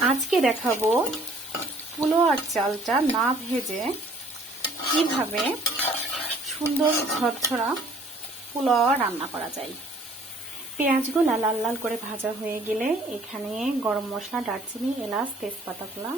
আজকে দেখাবো পুলোয়ার চালটা না ভেজে কীভাবে সুন্দর ঝরঝরা পোলাও রান্না করা যায়। পেঁয়াজগুলো লাল লাল করে ভাজা হয়ে গেলে এখানে গরম মশলা, দারচিনি, এলাচ, তেজপাতাগুলো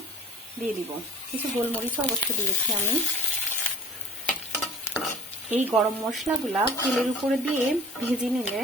দিয়ে দিব। কিছু গোলমরিচও অবশ্য দিয়েছি আমি। এই গরম মশলাগুলা তেলের উপরে দিয়ে ভেজে নিলে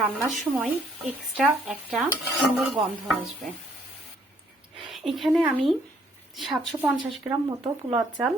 রান্নার সময় এক্সট্রা একটা সুন্দর গন্ধ আসবে। এখানে আমি সাতশো পঞ্চাশ গ্রাম মতো পোলার চাল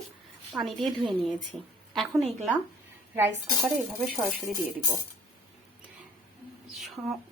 পানি দিয়ে ধুয়ে নিয়েছি। এখন এগুলা রাইস কুকারে এভাবে সরাসরি দিয়ে দিব।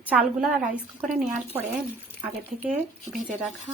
চালগুলা রাইস কুকারে নেওয়ার পরে আগে থেকে ভেজে রাখা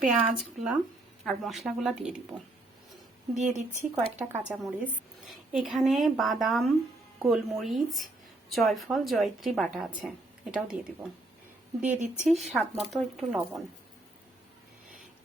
পেঁয়াজগুলা আর মশলাগুলা দিয়ে দিব। দিয়ে দিচ্ছি কয়েকটা কাঁচামরিচ। এখানে বাদাম, গোলমরিচ জয়ফল, জয়ত্রী বাটা আছে। এটাও দিয়ে দিব। দিয়ে দিচ্ছি স্বাদ মতো একটু লবণ।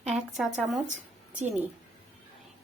এক চা চামচ চিনি।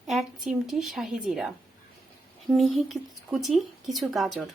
এক চিমটি শাহি জিরা। মিহি কুচি কিছু গাজর।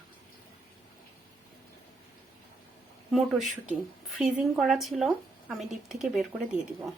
মটরশুঁটি। ফ্রিজিং করা ছিল। আমি ডিপ থেকে বের করে দিয়ে দিব।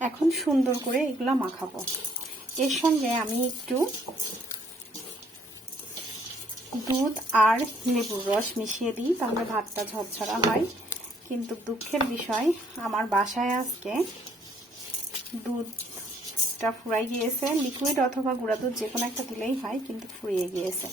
এখন সুন্দর করে এগুলা মাখাবো। এর সঙ্গে আমি একটু দুধ আর লেবুর রস মিশিয়ে দিই, তাহলে ভাতটা ঝরঝরা হয়। কিন্তু দুঃখের বিষয়, আমার বাসায় আজকে দুধটা ফুরাই গিয়েছে লিকুইড অথবা গুঁড়া দুধ যে কোনো একটা দিলেই হয়, কিন্তু ফুরিয়ে গিয়েছে।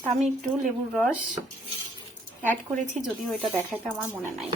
তা আমি একটু লেবুর রস অ্যাড করেছি, যদিও এটা দেখাইতে আমার মনে নাই।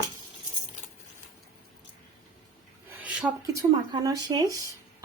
সব কিছু মাখানো শেষ।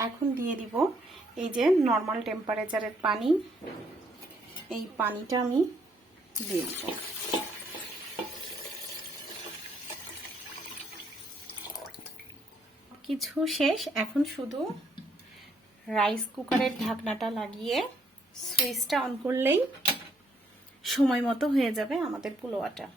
এখন দিয়ে দিব এই যে নর্মাল টেম্পারেচারের পানি। এই পানিটা আমি দিয়ে দিব। কিছু শেষ, এখন শুধু রাইস কুকারের ঢাকনাটা লাগিয়ে সুইচটা অন করলেই সময় মতো হয়ে যাবে আমাদের পোলোয়াটা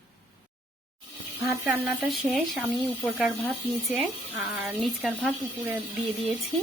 ভাত রান্নাটা শেষ, আমি উপরকার ভাত নিচে আর নিচকার ভাত উপরে দিয়ে দিয়েছি,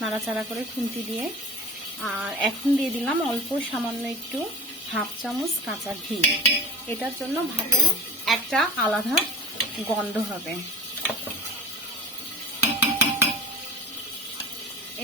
নাড়াচাড়া করে খুন্তি দিয়ে। আর এখন দিয়ে দিলাম অল্প সামান্য একটু হাফ চামচ কাঁচা ঘি। এটার জন্য ভাতে একটা আলাদা গন্ধ হবে।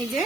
এই যে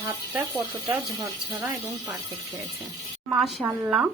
ভাতটা কতটা ঝরঝরা এবং পারফেক্ট হয়েছে। মাশাল্লাহ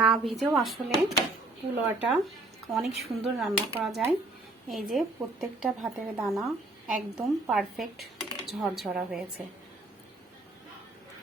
না ভিজেও আসলে পুলোয়াটা অনেক সুন্দর রান্না করা যায়। এই যে প্রত্যেকটা ভাতের দানা একদম পারফেক্ট ঝরঝরা হয়েছে।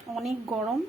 অনেক গরম।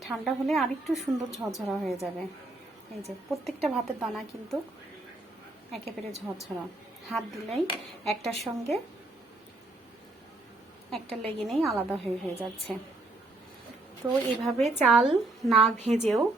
ঠান্ডা হলে আরেকটু সুন্দর ঝরঝরা হয়ে যাবে। এই যে, প্রত্যেকটা ভাতের দানা কিন্তু একেবারে ঝরঝরা। হাত দিলেই একটার সঙ্গে একটা লেগে নেই, আলাদা হয়ে হয়ে যাচ্ছে। তো এভাবে চাল না ভেজেও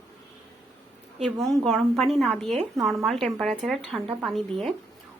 এবং গরম পানি না দিয়ে নর্মাল টেম্পারেচারের ঠান্ডা পানি দিয়ে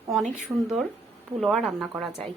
অনেক সুন্দর পোলোয়া রান্না করা যায়।